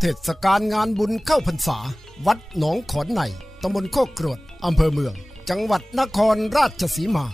เทศกาลงานบุญเข้าพรรษา วัดหนองขอนในตำบลโคกกรวดอำเภอเมือง จังหวัดนครราชสีมา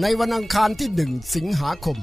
ในวันอังคารที่ 1 สิงหาคม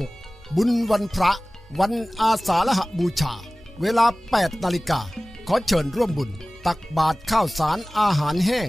2566 บุญวันพระ วันอาสาฬหบูชา เวลา 8 นาฬิกา ขอเชิญร่วมบุญ ตักบาตรข้าวสารอาหารแห้ง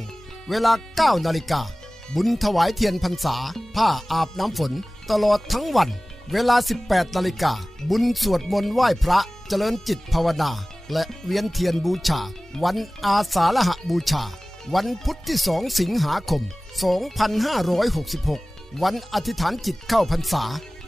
เวลา 9 นาฬิกา บุญถวายเทียนพรรษา ผ้าอาบน้ำฝน ตลอดทั้งวัน เวลา 18 นาฬิกา บุญสวดมนต์ไหว้พระ เจริญจิตภาวนา และเวียนเทียนบูชา วันอาสาฬหบูชา วันพุธที่2สิงหาคม 2566 วันอธิษฐานจิตเข้าพรรษา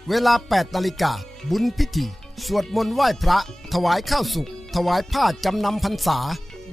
เวลา 8 นาฬิกา บุญพิธี สวดมนต์ไหว้พระ ถวายข้าวสุก ถวายผ้าจำนำพรรษา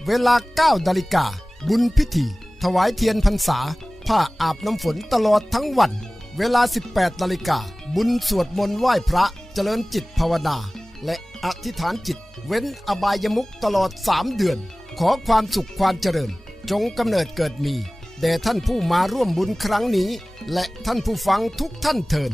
เวลา 9 นาฬิกา บุญพิธี ถวายเทียนพรรษา ผ้าอาบน้ำฝนตลอดทั้งวัน เวลา 18 นาฬิกา บุญสวดมนต์ไหว้พระ เจริญจิตภาวนา และอธิษฐานจิตเว้นอบายมุกตลอด3เดือน ขอความสุขความเจริญ จงกำเนิดเกิดมีแด่ท่านผู้มาร่วมบุญครั้งนี้ และท่านผู้ฟังทุกท่านเทิน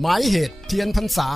หมายเหตุเทียนพรรษา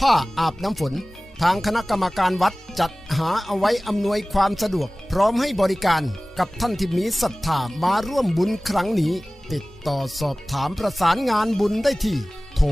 ผ้าอาบน้ำฝน ทางคณะกรรมการวัดจัดหาเอาไว้อำนวยความสะดวก พร้อมให้บริการกับท่านที่มีศรัทธามาร่วมบุญครั้งนี้ ติดต่อสอบถามประสานงานบุญได้ที่ โทร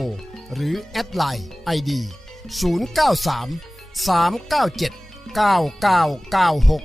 หรือแอดไลน์ไอดี 093 397 9996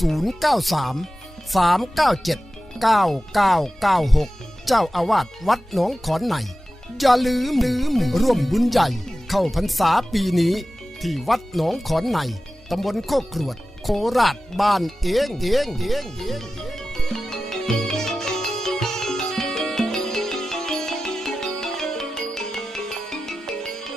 093 397 9996 เจ้าอาวาสวัดหนองขอนในอย่าลืมลืมร่วมบุญใหญ่ เข้าพรรษาปีนี้ ที่วัดหนองขอนในตำบลโคกรวด โคราชบ้านเองเองเองเองเอง